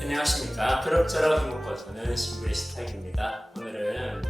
안녕하십니까. 그럭저럭 행복버터는 신부의 식탁입니다. 오늘은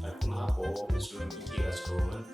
깔끔하고 요즘 인기가 좋은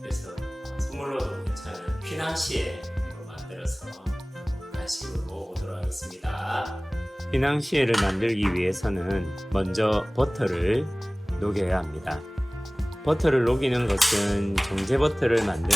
그래서 선물로도 괜찮은 휘낭시에 만들어서 간식으로 먹어보도록 하겠습니다. 휘낭시에를 만들기 위해서는 먼저 버터를 녹여야 합니다. 버터를 녹이는 것은 정제 버터를 만드는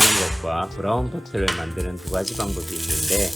것과 브라운 버터를 만드는 두 가지 방법이 있는데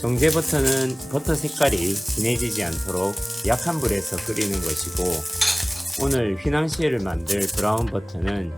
정제 버터는 버터 색깔이 진해지지 않도록 약한 불에서 끓이는 것이고 오늘 휘낭시에를 만들 브라운 버터는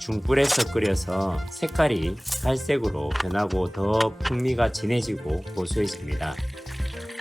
중불에서 끓여서 색깔이 갈색으로 변하고 더 풍미가 진해지고 고소해집니다.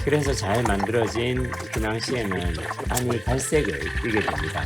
그래서 잘 만들어진 휘낭시에는 안이 갈색을 띠게 됩니다.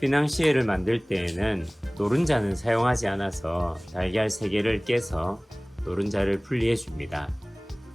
휘낭시에를 만들 때에는 노른자는 사용하지 않아서 달걀 3개를 깨서 노른자를 분리해 줍니다.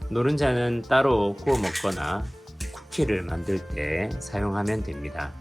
노른자는 따로 구워 먹거나 쿠키를 만들 때 사용하면 됩니다.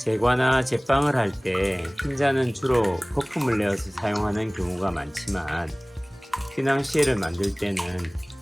제과나 제빵을 할 때 흰자는 주로 거품을 내어서 사용하는 경우가 많지만 휘낭시에를 만들 때는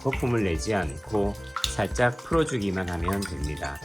거품을 내지 않고 살짝 풀어주기만 하면 됩니다.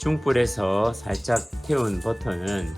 중불에서 살짝 태운 버터는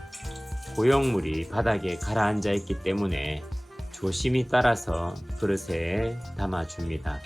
고용물이 바닥에 가라앉아 있기 때문에 조심히 따라서 그릇에 담아줍니다.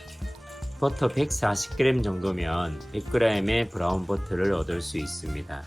버터 140g 정도면 100g의 브라운 버터를 얻을 수 있습니다.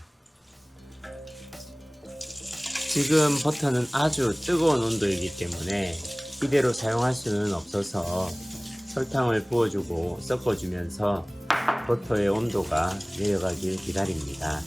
지금 버터는 아주 뜨거운 온도이기 때문에 이대로 사용할 수는 없어서 설탕을 부어주고 섞어주면서 버터의 온도가 내려가길 기다립니다.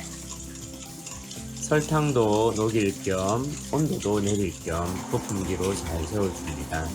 설탕도 녹일 겸 온도도 내릴 겸 거품기로 잘 세워줍니다.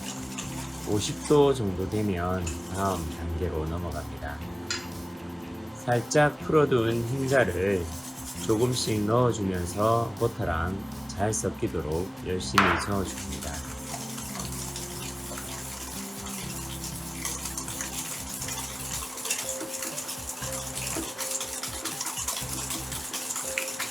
50도 정도 되면 다음 단계로 넘어갑니다. 살짝 풀어둔 흰자를 조금씩 넣어주면서 버터랑 잘 섞이도록 열심히 저어줍니다.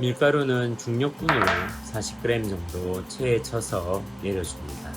밀가루는 중력분으로 40g 정도 체에 쳐서 내려줍니다.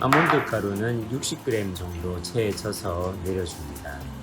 아몬드 가루는 60g 정도 체에 쳐서 내려줍니다.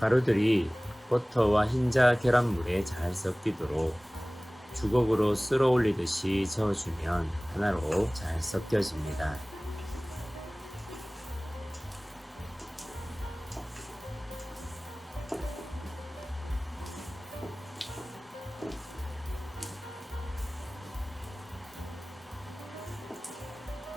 가루들이 버터와 흰자 계란물에 잘 섞이도록 주걱으로 쓸어 올리듯이 저어주면 하나로 잘 섞여집니다.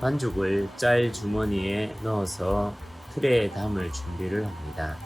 반죽을 짤 주머니에 넣어서 틀에 담을 준비를 합니다.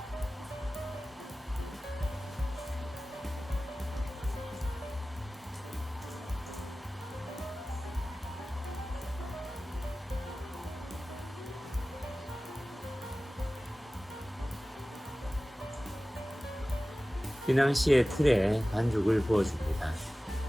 그 휘낭시에 틀에 반죽을 부어줍니다.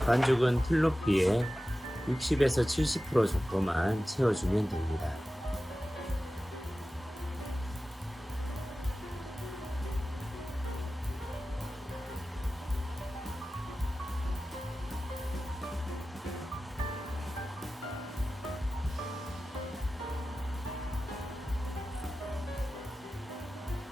반죽은 틀 높이에 60에서 70% 정도만 채워주면 됩니다.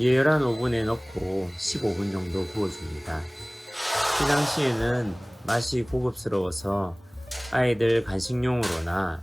예열한 오븐에 넣고 15분 정도 구워줍니다. 휘낭시에는 맛이 고급스러워서 아이들 간식용으로나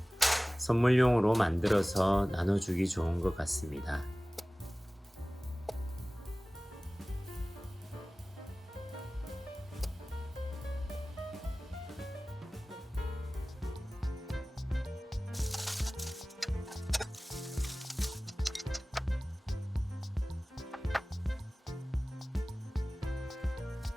선물용으로 만들어서 나눠주기 좋은 것 같습니다.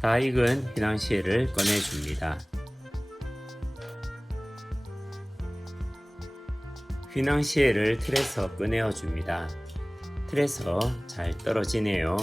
다 익은 휘낭시에를 꺼내줍니다. 휘낭시에를 틀에서 꺼내어 줍니다. 틀에서 잘 떨어지네요.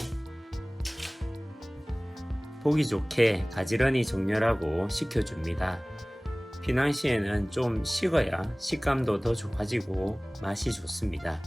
보기 좋게 가지런히 정렬하고 식혀줍니다. 휘낭시에는 좀 식어야 식감도 더 좋아지고 맛이 좋습니다.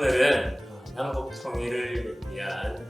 오늘은 어, 남북 통일을 위한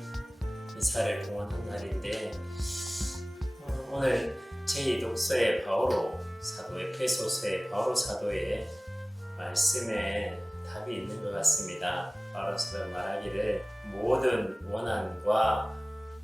미사를 공헌한 날인데 어, 오늘 제2독서의 바오로 사도의 페소서의 바오로 사도의 말씀에 답이 있는 것 같습니다. 바오로 사도가 말하기를 모든 원한과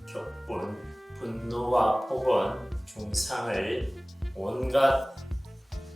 격분, 분노와 폭언, 중상을 온갖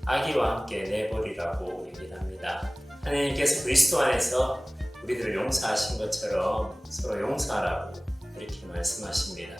악의와 함께 내버리라고 얘기를 합니다. 하나님께서 그리스도 안에서 우리들을 용서하신 것처럼 서로 용서하라고 이렇게 말씀하십니다.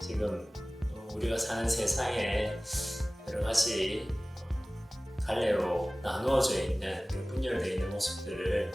지금 어, 우리가 사는 세상에 여러 가지 갈래로 나누어져 있는 그 분열되어 있는 모습들을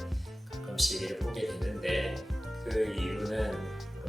가끔씩 보게 되는데 그 이유는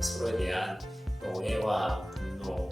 서로에 대한 오해와 분노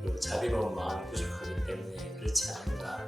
그리고 자비로운 마음이 부족하기 때문에 그렇지 않은가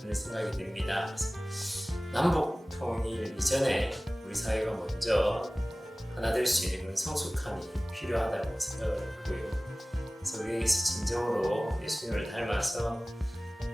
하는 생각이 듭니다. 남북 통일 이전에 우리 사회가 먼저 하나 될수 있는 성숙함이 필요하다고 생각을 하고요. 그래서 우리에게서 진정으로 예수님을 닮아서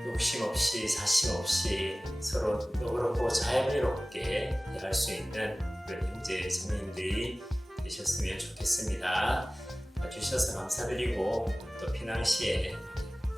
욕심 없이 사심 없이 서로 너그럽고 자유롭게 대할 수 있는 그런 형제 자매님들이 되셨으면 좋겠습니다. 봐주셔서 감사드리고 또 피낭시에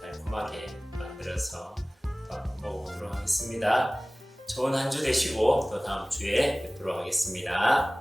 달콤하게 만들어서 또 한번 먹어보도록 하겠습니다. 좋은 한 주 되시고 또 다음 주에 뵙도록 하겠습니다.